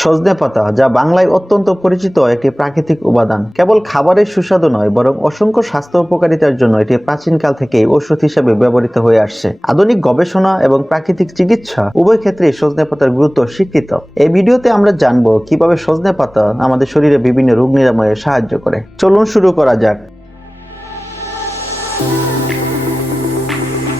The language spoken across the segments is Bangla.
সজনে পাতা, যা বাংলায় অত্যন্ত পরিচিত একটি প্রাকৃতিক উপাদান। কেবল খাবারের সুস্বাদু নয়, বরং অসংখ্য স্বাস্থ্য উপকারিতার জন্য এটি প্রাচীনকাল থেকেই ওষুধ হিসেবে ব্যবহৃত হয়ে আসছে। আধুনিক গবেষণা এবং প্রাকৃতিক চিকিৎসা উভয় ক্ষেত্রে সজনে পাতার গুরুত্ব স্বীকৃত। এই ভিডিওতে আমরা জানব কীভাবে সজনে পাতা আমাদের শরীরে বিভিন্ন রোগ নিরাময়ে সাহায্য করে। চলুন শুরু করা যাক।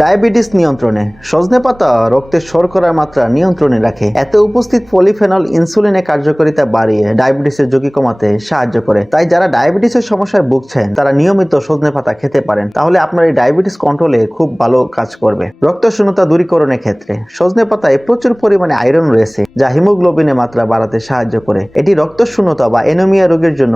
ডায়াবেটিস নিয়ন্ত্রণে। সজনে পাতা রক্তের শর্করার মাত্রা নিয়ন্ত্রণে রাখে। এতে উপস্থিত পলিফেনল ইনসুলিনের কার্যকারিতা বাড়িয়ে ডায়াবেটিসের ঝুঁকি কমাতে সাহায্য করে। তাই যারা ডায়াবেটিসের সমস্যায় ভুগছেন, তারা নিয়মিত সজনে পাতা খেতে পারেন। তাহলে আপনার এই ডায়াবেটিস কন্ট্রোলে খুব ভালো কাজ করবে। রক্ত শূন্যতা দূরীকরণের ক্ষেত্রে সজনে পাতায় প্রচুর পরিমাণে আয়রন রয়েছে, যা হিমোগ্লোবিনের মাত্রা বাড়াতে সাহায্য করে। এটি রক্ত শূন্যতা বা এনোমিয়া রোগের জন্য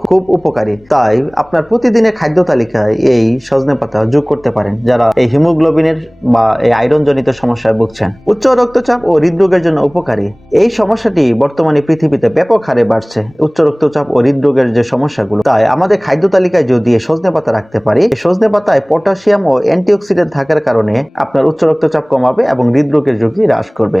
খুব উপকারী। তাই আপনার প্রতিদিনের খাদ্য তালিকায় এই সজনে পাতা যোগ করতে পারেন। যারা এই হিমোগ্লোবিনের বা এই আয়রন জনিত সমস্যায় ভুগছেন। উচ্চ রক্তচাপ ও হৃদরোগের জন্য উপকারী। এই সমস্যাটি বর্তমানে পৃথিবীতে ব্যাপক হারে বাড়ছে। উচ্চ রক্তচাপ ও হৃদরোগের যে সমস্যাগুলো, তাই আমাদের খাদ্য তালিকায় যদি সজনে পাতা রাখতে পারি সজনে পাতায় পটাশিয়াম ও অ্যান্টিঅক্সিডেন্ট থাকার কারণে আপনার উচ্চ রক্তচাপ কমাবে এবং হৃদরোগের ঝুঁকি হ্রাস করবে।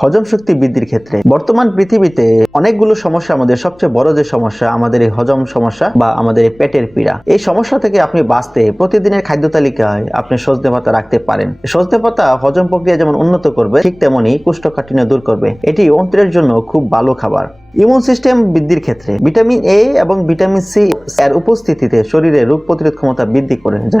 হজম শক্তি বৃদ্ধির ক্ষেত্রে বর্তমান পৃথিবীতে অনেকগুলো সমস্যা আমাদের সবচেয়ে বড় যে সমস্যা, আমাদের এই হজম সমস্যা বা আমাদের পেটের পীড়া, এই সমস্যা থেকে আপনি বাঁচতে প্রতিদিনের খাদ্য তালিকায় আপনি সজনে পাতা রাখতে পারেন। সজনে পাতা হজম প্রক্রিয়া যেমন উন্নত করবে, ঠিক তেমনই কুষ্ঠকাঠিন্য দূর করবে। এটি অন্ত্রের জন্য খুব ভালো খাবার। ইমিউন সিস্টেম বৃদ্ধির ক্ষেত্রে ভিটামিন এ এবং ভিটামিন সি এর উপস্থিতিতে শরীরে রোগ প্রতিরোধ ক্ষমতা বৃদ্ধি করে, যা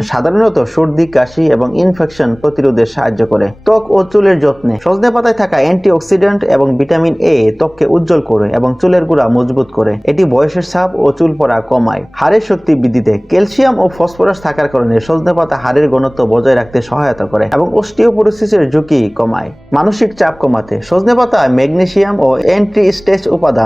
সাধারণত সর্দি, কাশি এবং ইনফেকশন প্রতিরোধে সাহায্য করে। ত্বক ও চুলের যত্নে সজনে পাতায় থাকা অ্যান্টিঅক্সিডেন্ট এবং ভিটামিন এ ত্বককে উজ্জ্বল করে এবং চুলের গুঁড়া মজবুত করে। এটি বয়সের ছাপ ও চুল পড়া কমায়। হাড়ের শক্তি বৃদ্ধিতে ক্যালসিয়াম ও ফসফরাস থাকার কারণে সজনে পাতা হাড়ের ঘনত্ব বজায় রাখতে সহায়তা করে এবং অস্টিওপোরোসিসের ঝুঁকি কমায়। মানসিক চাপ কমাতে সজনে পাতা, ম্যাগনেসিয়াম ও অ্যান্টি স্ট্রেস উপাদান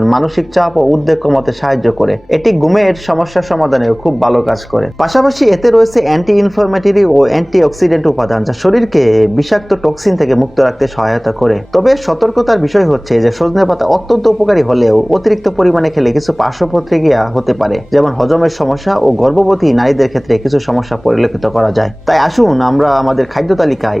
মানসিক চাপ ও উদ্বেগ কমাতে সাহায্য করে। এটি ঘুমের সমস্যার সমাধানেও খুব ভালো কাজ করে। পাশাপাশি এতে রয়েছে অ্যান্টি ইনফ্লামেটরি ও অ্যান্টি অক্সিডেন্ট উপাদান, যা শরীরকে বিষাক্ত টক্সিন থেকে মুক্ত রাখতে সহায়তা করে। তবে সতর্কতার বিষয় হচ্ছে যে, সজনে পাতা অত্যন্ত উপকারী হলেও অতিরিক্ত পরিমাণে খেলে কিছু পার্শ্ব প্রতিক্রিয়া হতে পারে, যেমন হজমের সমস্যা ও গর্ভবতী নারীদের ক্ষেত্রে কিছু সমস্যা পরিলক্ষিত করা যায়। তাই আসুন আমরা আমাদের খাদ্য তালিকায়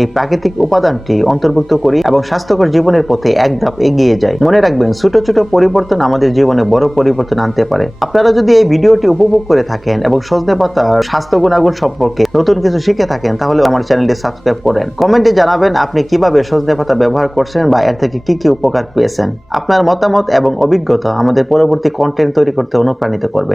এই প্রাকৃতিক উপাদানটি অন্তর্ভুক্ত করি এবং স্বাস্থ্যকর জীবনের পথে এক ধাপ এগিয়ে যাই। মনে রাখবেন, ছোট ছোট পরিবর্তন আমাদের জীবনে বড় পরিবর্তন আনতে পারে। আপনারা যদি এই ভিডিওটি উপভোগ করে থাকেন এবং সজনে পাতার স্বাস্থ্য গুণাগুণ সম্পর্কে নতুন কিছু শিখে থাকেন, তাহলে আমার চ্যানেলটি সাবস্ক্রাইব করেন। কমেন্টে জানাবেন আপনি কীভাবে সজনে পাতা ব্যবহার করছেন বা এর থেকে কি কি উপকার পেয়েছেন। আপনার মতামত এবং অভিজ্ঞতা আমাদের পরবর্তী কন্টেন্ট তৈরি করতে অনুপ্রাণিত করবে।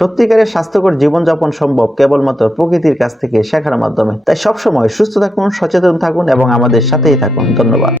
সত্যিকারের স্বাস্থ্যকর জীবনযাপন সম্ভব কেবলমাত্র প্রকৃতির কাছ থেকে শেখার মাধ্যমে। তাই সবসময় সুস্থ থাকুন, সচেতন থাকুন এবং আমাদের সাথেই থাকুন। ধন্যবাদ।